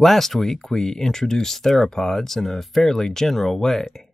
Last week, we introduced theropods in a fairly general way.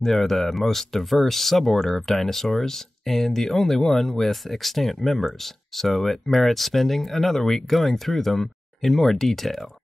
They are the most diverse suborder of dinosaurs, and the only one with extant members, so it merits spending another week going through them in more detail.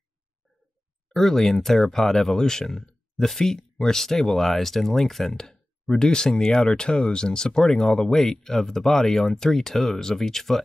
Early in theropod evolution, the feet were stabilized and lengthened, reducing the outer toes and supporting all the weight of the body on three toes of each foot.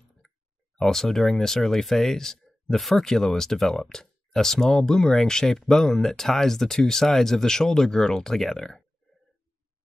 Also, during this early phase, the furcula was developed, a small boomerang shaped bone that ties the two sides of the shoulder girdle together.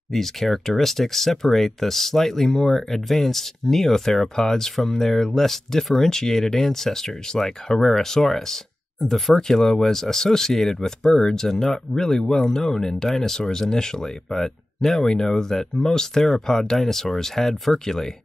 These characteristics separate the slightly more advanced neotheropods from their less differentiated ancestors like Herrerasaurus. The furcula was associated with birds and not really well known in dinosaurs initially, but now we know that most theropod dinosaurs had furculae.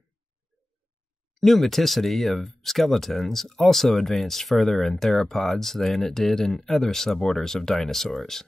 Pneumaticity of skeletons also advanced further in theropods than it did in other suborders of dinosaurs.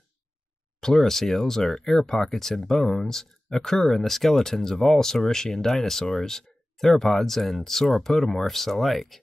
Pleurocoels, or air pockets in bones, occur in the skeletons of all Saurischian dinosaurs, theropods and sauropodomorphs alike.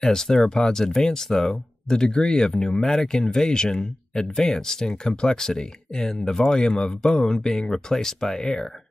As theropods advanced, though, the degree of pneumatic invasion advanced in complexity, and the volume of bone being replaced by air.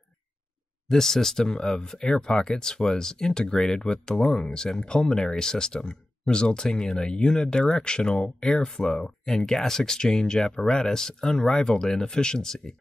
This system of air pockets was integrated with the lungs and pulmonary system, resulting in a unidirectional airflow and gas exchange apparatus unrivaled in efficiency.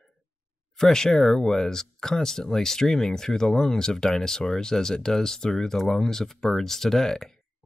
Fresh air was constantly streaming through the lungs of dinosaurs as it does through the lungs of birds today.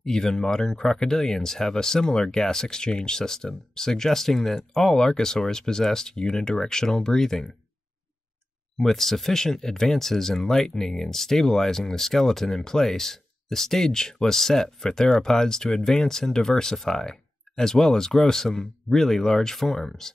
Even modern crocodilians have a similar gas exchange system, suggesting that all archosaurs possessed unidirectional breathing. With sufficient advances in lightening and stabilizing the skeleton in place, the stage was set for theropods to advance and diversify, as well as grow some really large forms.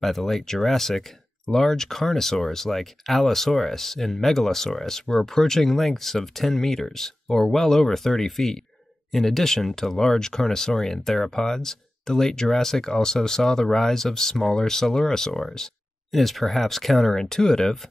By the late Jurassic, large carnosaurs like Allosaurus and Megalosaurus were approaching lengths of 10 meters, or well over 30 feet. In addition to large carnosaurian theropods, the late Jurassic also saw the rise of smaller it is perhaps counterintuitive,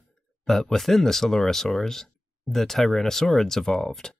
but within the coelurosaurs, the tyrannosaurids evolved.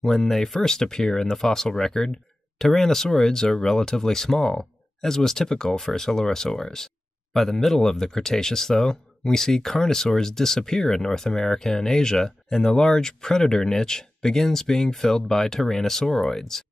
When they first appear in the fossil record, tyrannosaurids are relatively small, as was typical for coelurosaurs. By the middle of the Cretaceous, though, we see carnosaurs disappear in North America and Asia, and the large predator niche begins being filled by tyrannosauroids.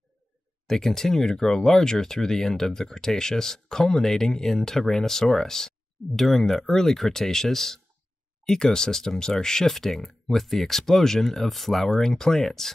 They continue to grow larger through the end of the Cretaceous, culminating in Tyrannosaurus. During the early Cretaceous, ecosystems are shifting with the explosion of flowering plants.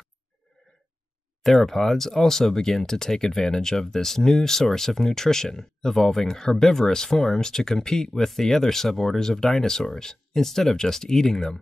Theropods also begin to take advantage of this new source of nutrition, evolving herbivorous forms to compete with the other suborders of dinosaurs, instead of just eating them.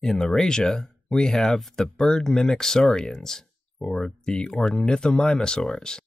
In Laurasia, we have the bird mimic saurians, or the ornithomimosaurs,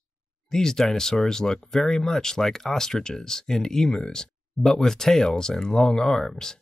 these dinosaurs look very much like ostriches and emus, but with tails and long arms.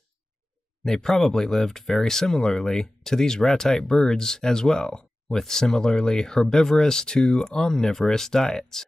They probably lived very similarly to these ratite birds as well, with similarly herbivorous to omnivorous diets.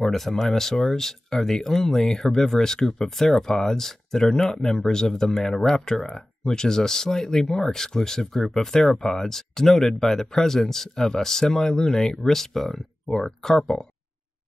Ornithomimosaurs are the only herbivorous group of theropods that are not members of the Maniraptora, which is a slightly more exclusive group of theropods denoted by the presence of a semilunate wrist bone, or carpal.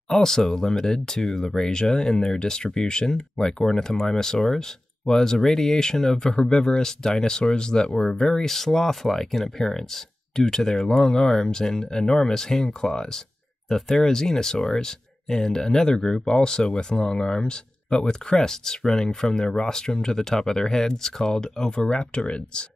Also limited to Laurasia in their distribution, like ornithomimosaurs, was a radiation of herbivorous dinosaurs that were very sloth like in appearance due to their long arms and enormous hand claws, the therizinosaurs, and another group also with long arms, but with crests running from their rostrum to the top of their heads called oviraptorids.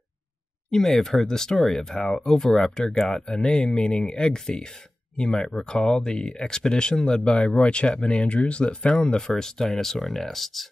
You may have heard the story of how Oviraptor got a name meaning egg thief, you might recall the expedition led by Roy Chapman Andrews that found the first dinosaur nests.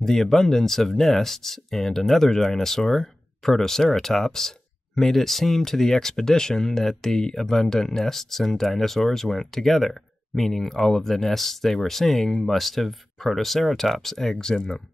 The abundance of nests and another dinosaur, Protoceratops, made it seem to the expedition that the abundant nests and dinosaurs went together, meaning all of the nests they were seeing must have Protoceratops eggs in them.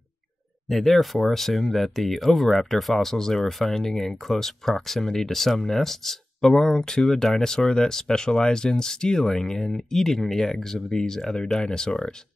They therefore assumed that the Oviraptor fossils they were finding in close proximity to some nests belonged to a dinosaur that specialized in stealing and eating the eggs of these other dinosaurs.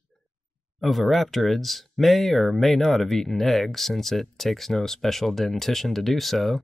Oviraptorids may or may not have eaten eggs, since it takes no special dentition to do so.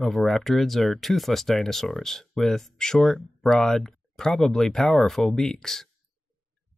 Oviraptorids are toothless dinosaurs with short, broad, probably powerful beaks,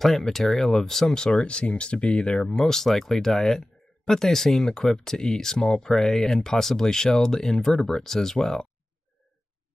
Plant material of some sort seems to be their most likely diet, but they seem equipped to eat small prey and possibly shelled invertebrates as well.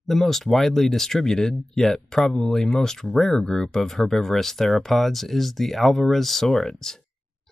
The most widely distributed, yet probably most rare group of herbivorous theropods is the Alvarezsaurids.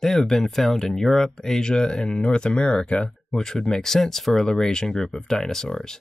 They have been found in Europe, Asia, and North America, which would make sense for a Laurasian group of dinosaurs.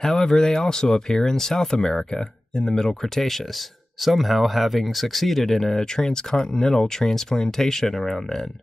However, they also appear in South America in the Middle Cretaceous, somehow having succeeded in a transcontinental transplantation around then.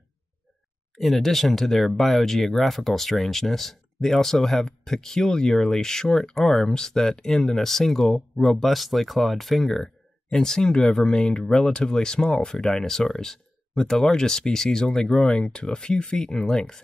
In addition to their biogeographical strangeness, they also have peculiarly short arms that end in a single, robustly clawed finger, and seem to have remained relatively small for dinosaurs, with the largest species only growing to a few feet in length.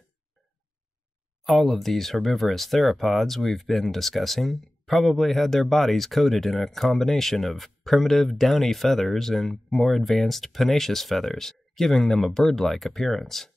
All of these herbivorous theropods we've been discussing probably had their bodies coated in a combination of primitive downy feathers and more advanced pennaceous feathers, giving them a bird like appearance.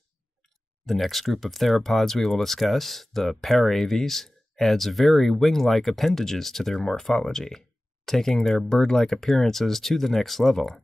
The next group of theropods we will discuss, the Paraves, adds very wing like appendages to their morphology, taking their bird like appearances to the next level.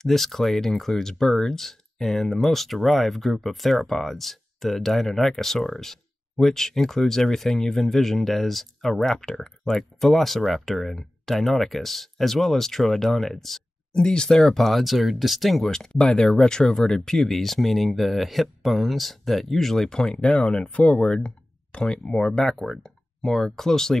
This clade includes birds and the most derived group of theropods, the Deinonychosaurs, which includes everything you've envisioned as a raptor, like Velociraptor and Deinonychus, as well as Troodontids. These theropods are distinguished by their retroverted pubes, meaning the hip bones that usually point down and forward point more backward, more closely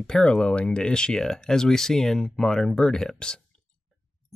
paralleling the ischia as we see in modern bird hips.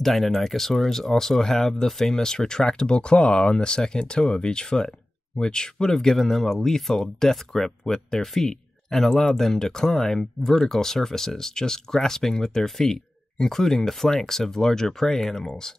Deinonychosaurs also have the famous retractable claw on the second toe of each foot, which would have given them a lethal death grip with their feet and allowed them to climb vertical surfaces, just grasping with their feet, including the flanks of larger prey animals.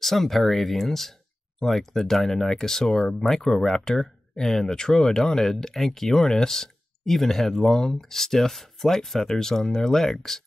Some Paravians, like the Deinonychosaur Microraptor and the troodontid Anchiornis, even had long, stiff flight feathers on their legs,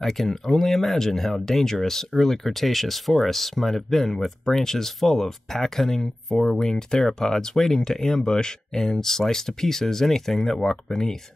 I can only imagine how dangerous early Cretaceous forests might have been with branches full of pack hunting, four winged theropods waiting to ambush and slice to pieces anything that walked beneath.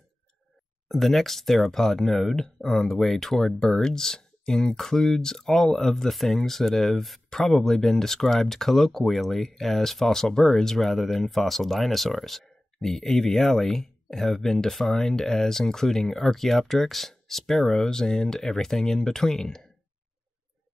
The next theropod node, on the way toward birds, includes all of the things that have probably been described colloquially as fossil birds rather than fossil dinosaurs. The Avialae have been defined as including Archaeopteryx, sparrows, and everything in between.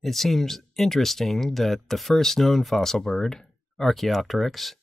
It seems interesting that the first known fossil bird, Archaeopteryx,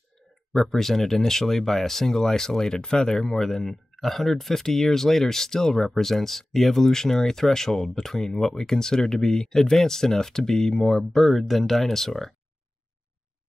represented initially by a single isolated feather more than 150 years later still represents the evolutionary threshold between what we consider to be advanced enough to be more bird than dinosaur.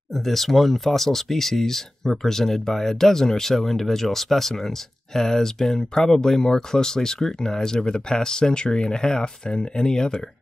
This one fossil species, represented by a dozen or so individual specimens, has been probably more closely scrutinized over the past century and a half than any other.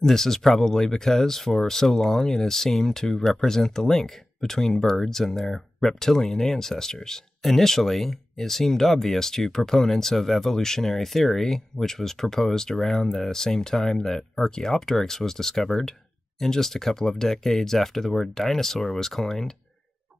This is probably because for so long it has seemed to represent the link between birds and their reptilian ancestors. Initially, it seemed obvious to proponents of evolutionary theory, which was proposed around the same time that Archaeopteryx was discovered, and just a couple of decades after the word dinosaur was coined,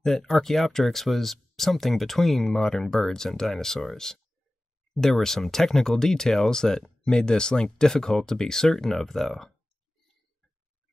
that Archaeopteryx was something between modern birds and dinosaurs. There were some technical details that made this link difficult to be certain of, though.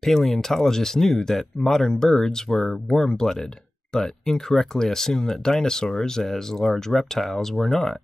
Paleontologists knew that modern birds were warm blooded, but incorrectly assumed that dinosaurs, as large reptiles, were not.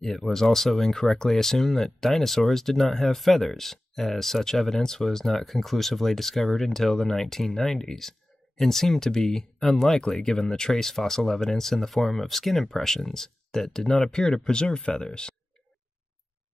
It was also incorrectly assumed that dinosaurs did not have feathers, as such evidence was not conclusively discovered until the 1990s and seemed to be unlikely given the trace fossil evidence in the form of skin impressions that did not appear to preserve feathers.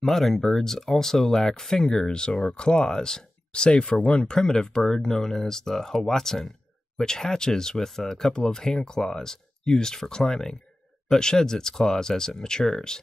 Modern birds also lack fingers or claws, save for one primitive bird known as the hoatzin, which hatches with a couple of hand claws used for climbing, but sheds its claws as it matures.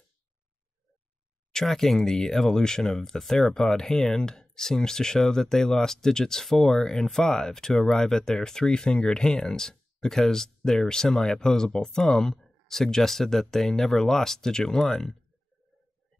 Tracking the evolution of the theropod hand seems to show that they lost digits 4 and 5 to arrive at their three fingered hands, because their semi opposable thumb suggested that they never lost digit 1.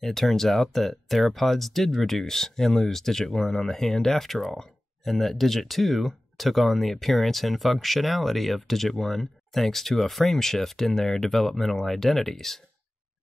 It turns out that theropods did reduce and lose digit 1 on the hand after all, and that digit 2 took on the appearance and functionality of digit 1 thanks to a frame shift in their developmental identities.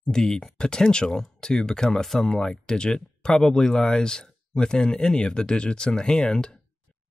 The potential to become a thumb like digit probably lies within any of the digits in the hand,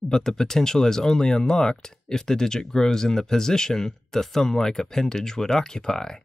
but the potential is only unlocked if the digit grows in the position the thumb like appendage would occupy.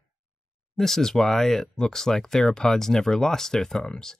This is why it looks like theropods never lost their thumbs,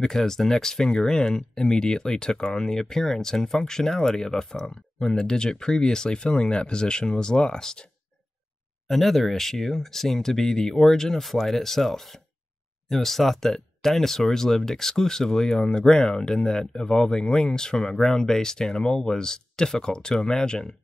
because the next finger in immediately took on the appearance and functionality of a thumb when the digit previously filling that position was lost. Another issue seemed to be the origin of flight itself. It was thought that dinosaurs lived exclusively on the ground and that evolving wings from a ground based animal was difficult to imagine.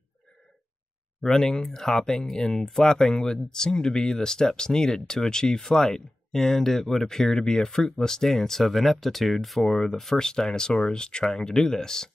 Running, hopping, and flapping would seem to be the steps needed to achieve flight, and it would appear to be a fruitless dance of ineptitude for the first dinosaurs trying to do this.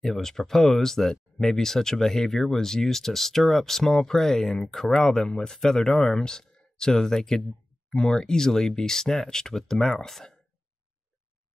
It was proposed that maybe such a behavior was used to stir up small prey and corral them with feathered arms so that they could more easily be snatched with the mouth.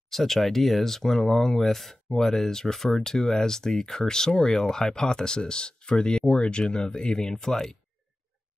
Such ideas went along with what is referred to as the cursorial hypothesis for the origin of avian flight.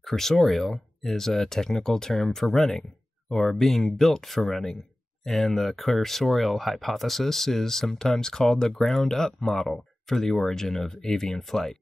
Cursorial is a technical term for running, or being built for running, and the cursorial hypothesis is sometimes called the ground up model for the origin of avian flight.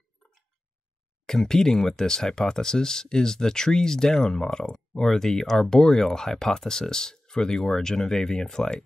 Competing with this hypothesis is the trees down model, or the arboreal hypothesis for the origin of avian flight.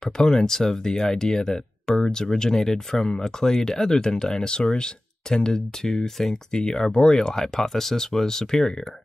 Proponents of the idea that birds originated from a clade other than dinosaurs tended to think the arboreal hypothesis was superior.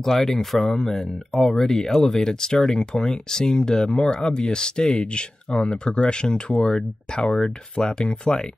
Gliding from an already elevated starting point seemed a more obvious stage on the progression toward powered, flapping flight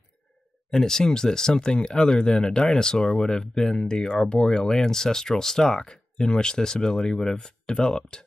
and it seems that something other than a dinosaur would have been the arboreal ancestral stock in which this ability would have developed.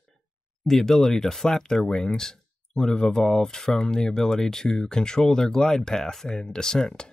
The ability to flap their wings would have evolved from the ability to control their glide path and descent.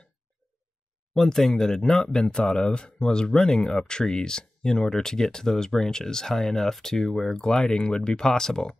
One thing that had not been thought of was running up trees in order to get to those branches high enough to where gliding would be possible.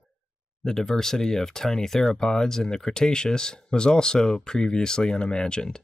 The diversity of tiny theropods in the Cretaceous was also previously unimagined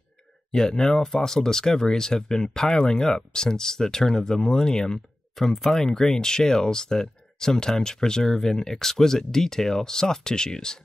Yet now fossil discoveries have been piling up since the turn of the millennium from fine grained shales that sometimes preserve in exquisite detail soft tissues.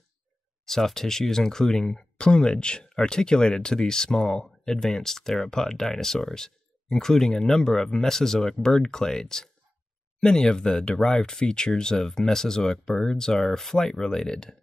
Soft tissues including plumage articulated to these small, advanced theropod dinosaurs, including a number of Mesozoic bird clades. Many of the derived features of Mesozoic birds are flight related.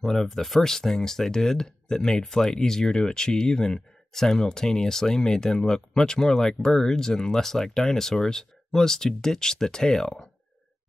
One of the first things they did that made flight easier to achieve and simultaneously made them look much more like birds and less like dinosaurs, was to ditch the tail.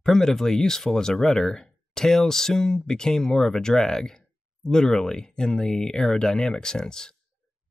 Primitively useful as a rudder, tails soon became more of a drag, literally in the aerodynamic sense,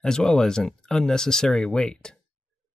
as well as an unnecessary weight,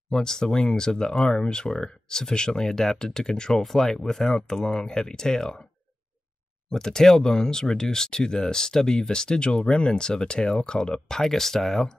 once the wings of the arms were sufficiently adapted to control flight without the long, heavy tail. With the tail bones reduced to the stubby vestigial remnants of a tail called a pygostyle,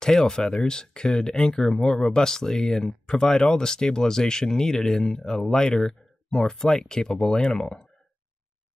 tail feathers could anchor more robustly and provide all the stabilization needed in a lighter, more flight capable animal.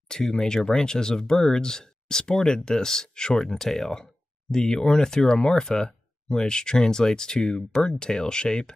Two major branches of birds sported this shortened tail the Ornithuromorpha, which translates to bird tail shape,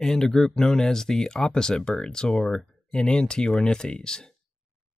and a group known as the opposite birds, or Enantiornithes.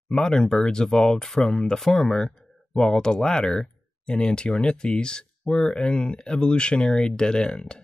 Modern birds evolved from the former, while the latter, Enantiornithes, were an evolutionary dead end.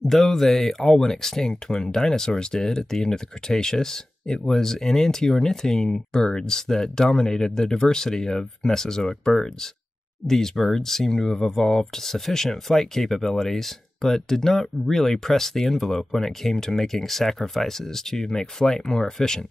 Though they all went extinct when dinosaurs did at the end of the Cretaceous, it was enantiornithine birds that dominated the diversity of Mesozoic birds. These birds seem to have evolved sufficient flight capabilities, but did not really press the envelope when it came to making sacrifices to make flight more efficient.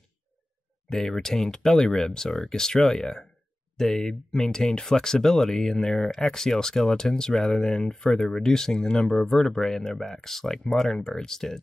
They retained belly ribs or gastralia, they maintained flexibility in their axial skeletons rather than further reducing the number of vertebrae in their backs, like modern birds did.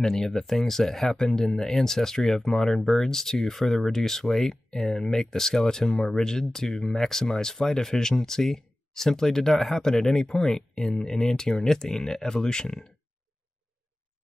Many of the things that happened in the ancestry of modern birds to further reduce weight and make the skeleton more rigid to maximize flight efficiency simply did not happen at any point in enantiornithine evolution.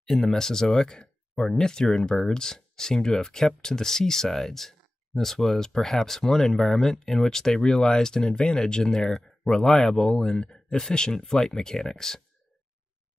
In the Mesozoic, ornithuran birds seem to have kept to the seasides this was perhaps one environment in which they realized an advantage in their reliable and efficient flight mechanics.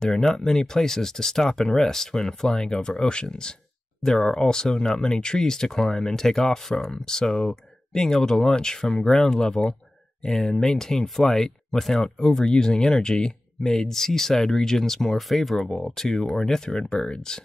There are not many places to stop and rest when flying over oceans. There are also not many trees to climb and take off from, so being able to launch from ground level and maintain flight without overusing energy made seaside regions more favorable to ornithuran birds.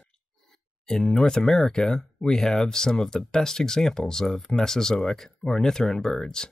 In North America, we have some of the best examples of Mesozoic ornithuran birds.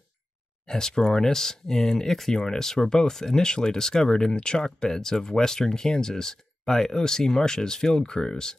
Hesperornis and Ichthyornis were both initially discovered in the chalk beds of western Kansas by O.C. Marsh's field crews.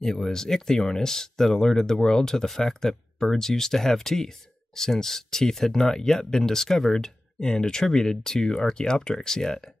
It was Ichthyornis that alerted the world to the fact that birds used to have teeth, since teeth had not yet been discovered and attributed to Archaeopteryx yet.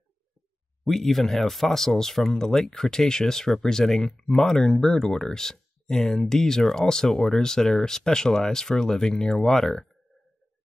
We even have fossils from the late Cretaceous representing modern bird orders, and these are also orders that are specialized for living near water.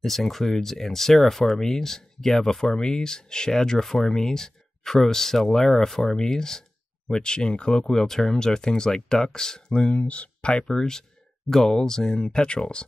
This includes Anseriformes, Gaviiformes, Charadriiformes, Procellariiformes, which in colloquial terms are things like ducks, loons, pipers, gulls, and petrels.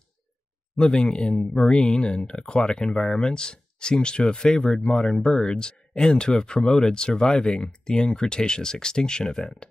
Living in marine and aquatic environments seems to have favored modern birds and to have promoted surviving the end Cretaceous extinction event.